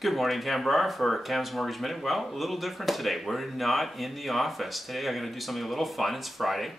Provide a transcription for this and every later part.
Good morning, Canada, for Kam's Mortgage Minute. Well, a little different today. We're not in the office. Today I'm going to do something a little fun. It's Friday.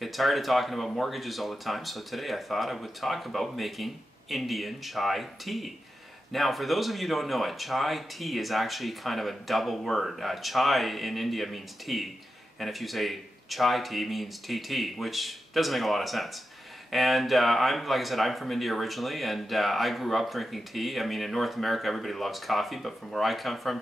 Get tired of talking about mortgages all the time, so today I thought I would talk about making Indian chai tea. Now, for those of you who don't know it, chai tea is actually kind of a double word. Uh, chai in India means tea, and if you say chai tea means TT, which doesn't make a lot of sense. And uh, I'm, like I said, I'm from India originally, and uh, I grew up drinking tea. I mean, in North America, everybody loves coffee, but from where I come from,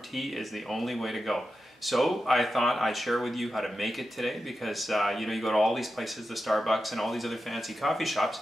tea is the only way to go. So I thought I'd share with you how to make it today because, uh, you know, you go to all these places, the Starbucks and all these other fancy coffee shops,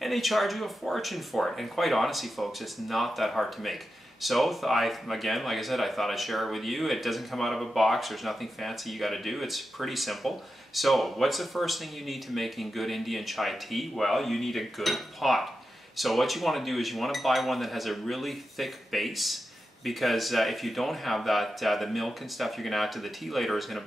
and they charge you a fortune for it. And quite honestly, folks, it's not that hard to make. So I, again, like I said, I thought I'd share it with you. It doesn't come out of a box. There's nothing fancy you got to do. It's pretty simple. So what's the first thing you need to making good Indian chai tea? Well, you need a good pot. So what you want to do is you want to buy one that has a really thick base because uh, if you don't have that, uh, the milk and stuff you're going to add to the tea later is going to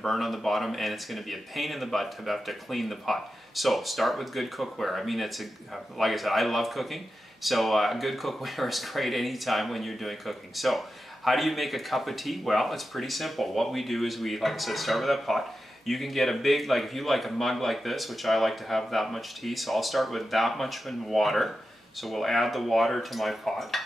burn on the bottom and it's going to be a pain in the butt to have to clean the pot. So start with good cookware. I mean, it's a, uh, like I said, I love cooking. So uh, good cookware is great anytime when you're doing cooking. So how do you make a cup of tea? Well, it's pretty simple. What we do is we, like I said, start with a pot. You can get a big, like if you like a mug like this, which I like to have that much tea, so I'll start with that much in water. So we'll add the water to my pot.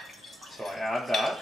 So I add that.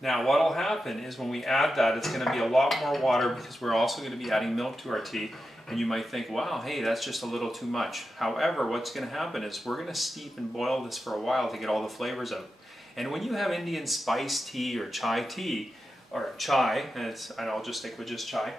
Now what will happen is when we add that, it's going to be a lot more water because we're also going to be adding milk to our tea. And you might think, wow, hey, that's just a little too much. However, what's going to happen is we're going to steep and boil this for a while to get all the flavors out. And when you have Indian spice tea or chai tea, or chai, and, and I'll just stick with just chai,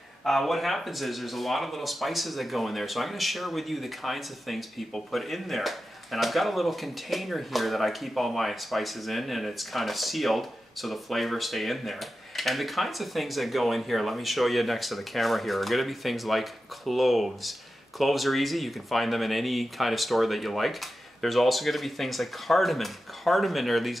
uh, what happens is there's a lot of little spices that go in there. So I'm going to share with you the kinds of things people put in there. And I've got a little container here that I keep all my spices in and it's kind of sealed so the flavors stay in there. And the kinds of things that go in here, let me show you next to the camera here, are going to be things like cloves. Cloves are easy. You can find them in any kind of store that you like. There's also going to be things like cardamom. Cardamom are these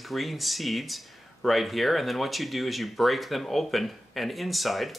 green seeds right here. And then what you do is you break them open and inside,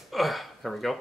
there we go,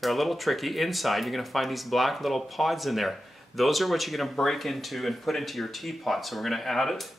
they're a little tricky. Inside, you're gonna find these black little pods in there. Those are what you're gonna break into and put into your teapot. So we're gonna add it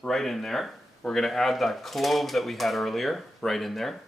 right in there. We're gonna add that clove that we had earlier right in there.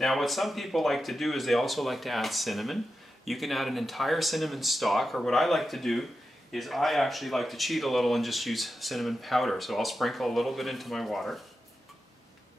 Now what some people like to do is they also like to add cinnamon. You can add an entire cinnamon stalk, or what I like to do is I actually like to cheat a little and just use cinnamon powder. So I'll sprinkle a little bit into my water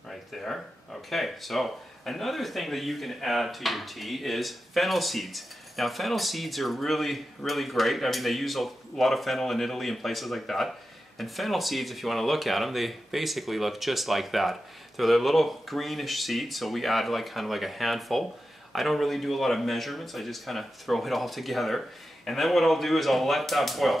right there. Okay, so another thing that you can add to your tea is fennel seeds. Now fennel seeds are really, really great. I mean, they use a lot of fennel in Italy and places like that. And fennel seeds, if you want to look at them, they basically look just like that. So they're little greenish seeds, so we add like kind of like a handful. I don't really do a lot of measurements, I just kind of throw it all together. And then what I'll do is I'll let that boil.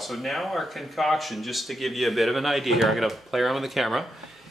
So now our concoction, just to give you a bit of an idea here, I'm going to play around with the camera,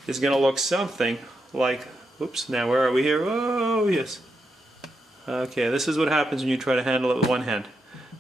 is going to look something like, oops, now where are we here? Oh, yes. Okay, this is what happens when you try to handle it with one hand.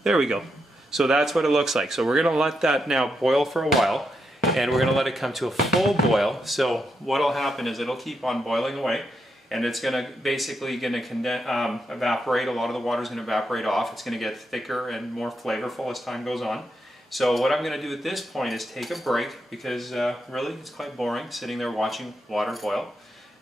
There we go. So that's what it looks like. So we're going to let that now boil for a while and we're going to let it come to a full boil. So what will happen is it'll keep on boiling away and it's going to basically going to um, evaporate. A lot of the water is going to evaporate off. It's going to get thicker and more flavorful as time goes on. So what I'm going to do at this point is take a break because uh, really it's quite boring sitting there watching water boil.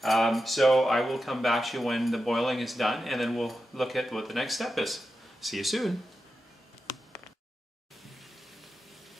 Um, so I will come back to you when the boiling is done and then we'll look at what the next step is. See you soon.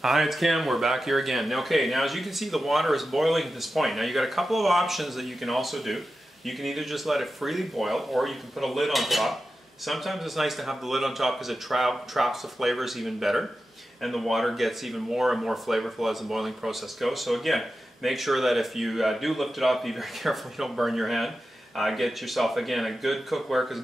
Hi, it's Kam. We're back here again. Okay, now as you can see the water is boiling at this point. Now you've got a couple of options that you can also do. You can either just let it freely boil or you can put a lid on top. Sometimes it's nice to have the lid on top because it tra traps the flavors even better and the water gets even more and more flavorful as the boiling process goes. So again, Make sure that if you uh, do lift it up, be very careful you don't burn your hand. Uh, get yourself, again, a good cookware, because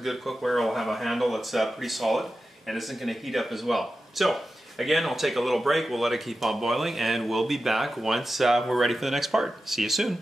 good cookware will have a handle that's uh, pretty solid and isn't going to heat up as well. So, again, I'll take a little break, we'll let it keep on boiling, and we'll be back once uh, we're ready for the next part. See you soon.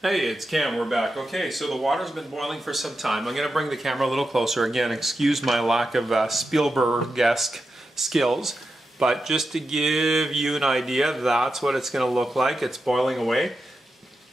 Hey, it's Kam, we're back. Okay, so the water's been boiling for some time. I'm going to bring the camera a little closer. Again, excuse my lack of uh, Spielberg-esque skills. But just to give you an idea, that's what it's going to look like. It's boiling away.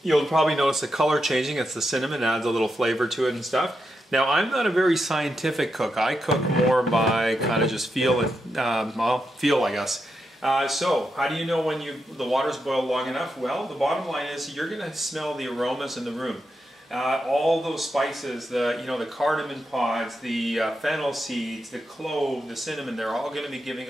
You'll probably notice the color changing. It's the cinnamon, adds a little flavor to it and stuff. Now, I'm not a very scientific cook. I cook more by kind of just feel and, um, well, feel, I guess. Uh, so, how do you know when you the water's boiled long enough? Well, the bottom line is you're going to smell the aromas in the room. Uh, all those spices, the you know the cardamom pods, the uh, fennel seeds, the clove, the cinnamon, they're all going to be giving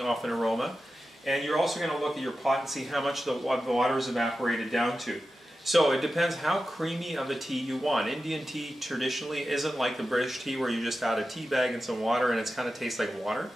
off an aroma. And you're also going to look at your pot and see how much the, the water is evaporated down to. So it depends how creamy of a tea you want. Indian tea traditionally isn't like the British tea where you just add a tea bag and some water and it's kind of tastes like water.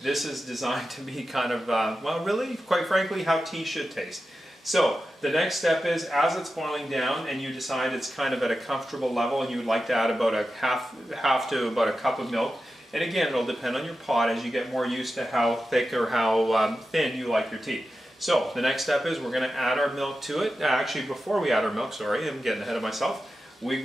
This is designed to be kind of, uh, well really, quite frankly, how tea should taste. So the next step is as it's boiling down and you decide it's kind of at a comfortable level and you would like to add about a half, half to about a cup of milk. And again, it'll depend on your pot as you get more used to how thick or how um, thin you like your tea. So the next step is we're going to add our milk to it. Actually, before we add our milk, sorry, I'm getting ahead of myself. We've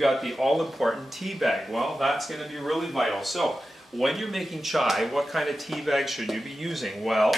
got the all-important tea bag. Well, that's going to be really vital. So when you're making chai, what kind of tea bag should you be using? Well,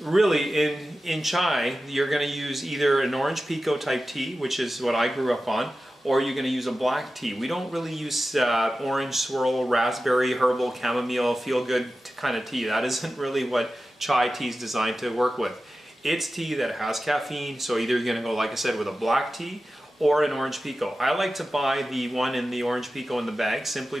really in, in chai, you're going to use either an orange pekoe type tea, which is what I grew up on, or you're going to use a black tea. We don't really use uh, orange swirl, raspberry, herbal, chamomile, feel-good kind of tea. That isn't really what chai tea is designed to work with. It's tea that has caffeine, so either you're to go, like I said, with a black tea or an orange pekoe. I like to buy the one in the orange pekoe in the bag simply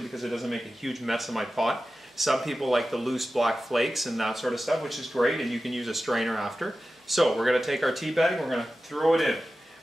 because it doesn't make a huge mess in my pot. Some people like the loose black flakes and that sort of stuff, which is great, and you can use a strainer after. So we're to take our tea bag, we're to throw it in,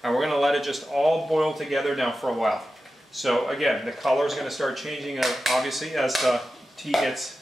and we're to let it just all boil together now for a while. So again, the color is to start changing uh, obviously as the tea gets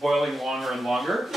boiling longer and longer.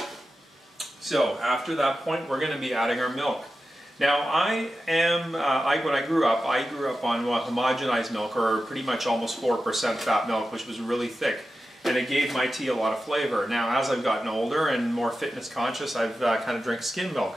So after that point, we're going to be adding our milk. Now I am, uh, I, when I grew up, I grew up on well, homogenized milk or pretty much almost 4% fat milk, which was really thick. And it gave my tea a lot of flavor. Now as I've gotten older and more fitness conscious, I've uh, kind of drank skim milk.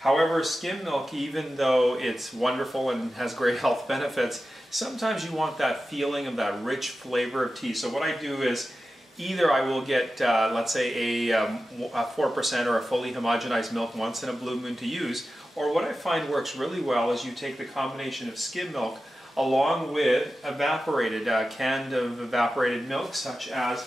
However, skim milk, even though it's wonderful and has great health benefits, sometimes you want that feeling of that rich flavor of tea. So what I do is either I will get, uh, let's say, a, um, 4% or a fully homogenized milk once in a blue moon to use, or what I find works really well is you take the combination of skim milk along with evaporated, uh, canned of evaporated milk, such as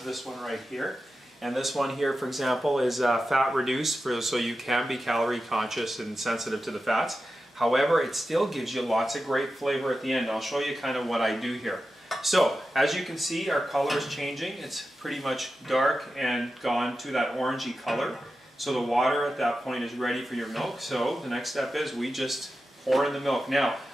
this one right here. And this one here, for example, is uh, fat reduced, for, so you can be calorie conscious and sensitive to the fats. However, it still gives you lots of great flavor at the end. I'll show you kind of what I do here. So, as you can see, our color is changing. It's pretty much dark and gone to that orangey color. So the water at that point is ready for your milk. So the next step is we just pour in the milk. Now,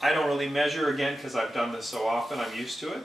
I don't really measure again because I've done this so often, I'm used to it.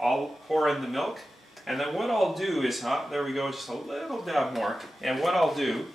I'll pour in the milk. And then what I'll do is, huh, there we go, just a little dab more. And what I'll do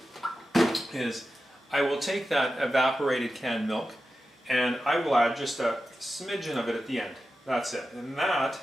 is I will take that evaporated canned milk and I will add just a smidgen of it at the end. That's it. And that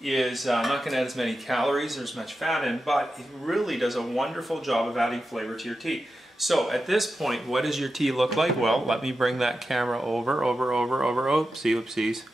is uh, not going to add as many calories or as much fat in, but it really does a wonderful job of adding flavor to your tea. So at this point, what does your tea look like? Well, let me bring that camera over, over, over, over, oopsie, oopsies.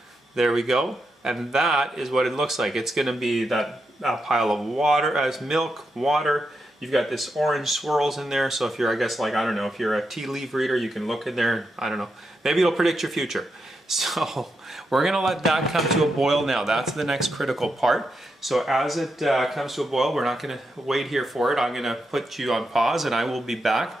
There we go. And that is what it looks like. It's going to be that, that pile of water as milk, water. You've got this orange swirls in there. So if you're, I guess, like, I don't know, if you're a tea leaf reader, you can look in there. I don't know. Maybe it'll predict your future. So we're to let that come to a boil now. That's the next critical part. So as it uh, comes to a boil, we're not to wait here for it. I'm to put you on pause and I will be back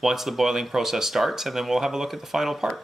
once the boiling process starts and then we'll have a look at the final part.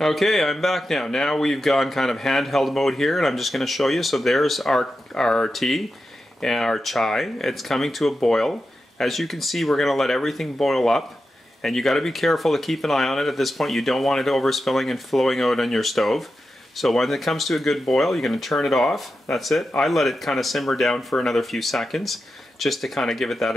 Okay, I'm back now. Now we've gone kind of handheld mode here and I'm just to show you. So there's our, our tea and our chai. It's coming to a boil. As you can see, we're to let everything boil up. And you got to be careful to keep an eye on it at this point. You don't want it overspilling and flowing out on your stove. So when it comes to a good boil, you're going to turn it off. That's it. I let it kind of simmer down for another few seconds just to kind of give it that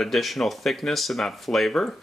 additional thickness and that flavor.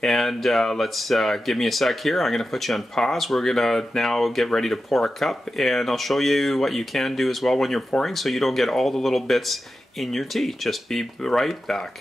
And uh, let's uh, give me a sec here. I'm going to put you on pause. We're going to now get ready to pour a cup and I'll show you what you can do as well when you're pouring so you don't get all the little bits in your tea. Just be right back.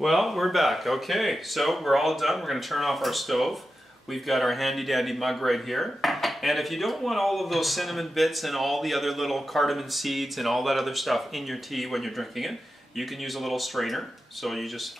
Well, we're back. Okay, so we're all done. We're going to turn off our stove. We've got our handy dandy mug right here. And if you don't want all of those cinnamon bits and all the other little cardamom seeds and all that other stuff in your tea when you're drinking it, you can use a little strainer. So you just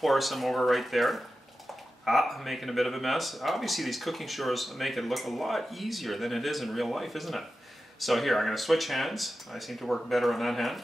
pour some over right there. Ah, I'm making a bit of a mess. Obviously these cooking shows make it look a lot easier than it is in real life, isn't it? So here, I'm going to switch hands. I seem to work better on that hand.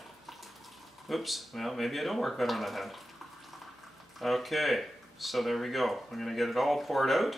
Oops, well maybe I don't work better on that hand. Okay, so there we go. I'm going to get it all poured out.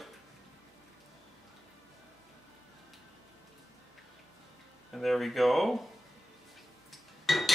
And there we go.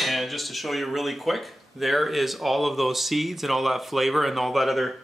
And just to show you really quick, there is all of those seeds and all that flavor and all that other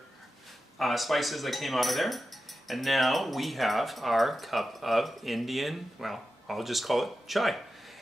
uh, spices that came out of there. And now we have our cup of Indian, well, I'll just call it chai.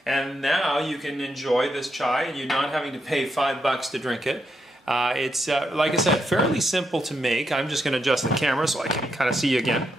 And now you can enjoy this chai and you're not having to pay five bucks to drink it. Uh, it's, uh, like I said, fairly simple to make. I'm just gonna adjust the camera so I can kind of see you again.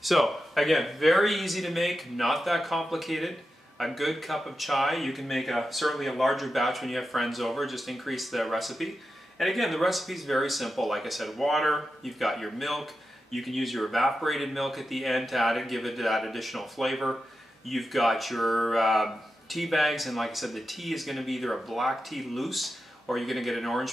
So, again, very easy to make, not that complicated. A good cup of chai, you can make a certainly a larger batch when you have friends over, just increase the recipe. And again, the recipe is very simple. Like I said, water, you've got your milk, you can use your evaporated milk at the end to add it, give it that additional flavor. You've got your uh, tea bags, and like I said, the tea is going to be either a black tea loose or you're going to get an orange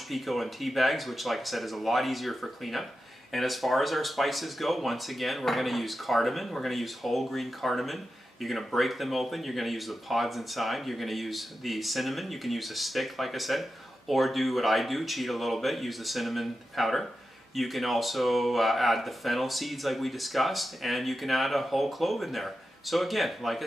pekoe and tea bags, which like I said is a lot easier for cleanup. And as far as our spices go, once again, we're going to use cardamom. We're going to use whole green cardamom. You're going to break them open. You're going to use the pods inside. You're going to use the cinnamon. You can use a stick, like I said, or do what I do, cheat a little bit, use the cinnamon powder. You can also uh, add the fennel seeds like we discussed, and you can add a whole clove in there. So again, like I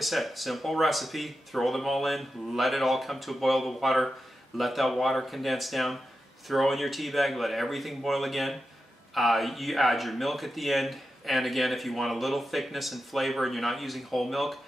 said, simple recipe, throw them all in, let it all come to a boil of water, let that water condense down, throw in your tea bag, let everything boil again. Uh, you add your milk at the end, and again, if you want a little thickness and flavor and you're not using whole milk,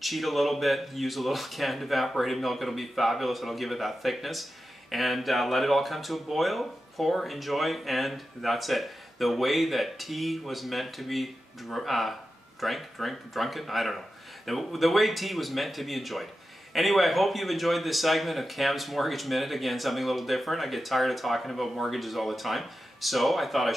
cheat a little bit, use a little canned evaporated milk, it'll be fabulous, it'll give it that thickness. And uh, let it all come to a boil, pour, enjoy, and that's it. The way that tea was meant to be dr uh, drank, drink, drunken, I don't know. The, the way tea was meant to be enjoyed. Anyway, I hope you've enjoyed this segment of Kam's Mortgage Minute. Again, something a little different. I get tired of talking about mortgages all the time. So I thought I'd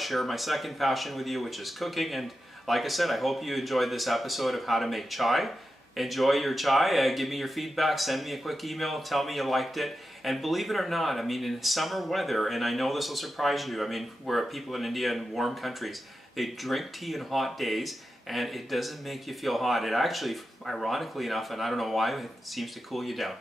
share my second passion with you, which is cooking. And like I said, I hope you enjoyed this episode of how to make chai. Enjoy your chai. Uh, give me your feedback. Send me a quick email. Tell me you liked it. And believe it or not, I mean, in summer weather, and I know this will surprise you, I mean, we're people in India and warm countries, they drink tea in hot days and it doesn't make you feel hot. It actually, ironically enough, and I don't know why, it seems to cool you down.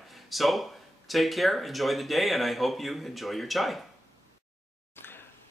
So, take care, enjoy the day, and I hope you enjoy your chai.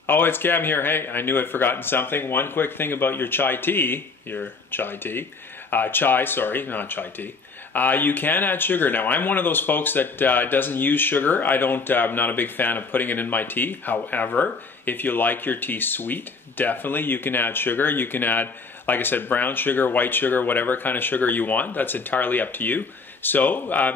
Oh, it's Kam here. Hey, I knew I'd forgotten something. One quick thing about your chai tea, your chai tea, uh, chai, sorry, not chai tea. Uh, you can add sugar. Now, I'm one of those folks that uh, doesn't use sugar. I don't. Uh, I'm not a big fan of putting it in my tea. However, if you like your tea sweet, definitely you can add sugar. You can add, like I said, brown sugar, white sugar, whatever kind of sugar you want. That's entirely up to you. So uh,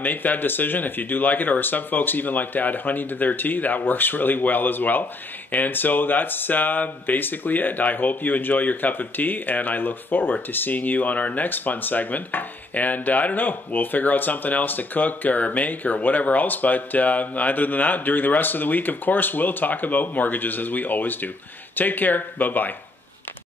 make that decision if you do like it, or some folks even like to add honey to their tea. That works really well as well. And so that's uh, basically it. I hope you enjoy your cup of tea, and I look forward to seeing you on our next fun segment. And uh, I don't know, we'll figure out something else to cook or make or whatever else. But uh, other than that, during the rest of the week, of course, we'll talk about mortgages as we always do. Take care. Bye bye.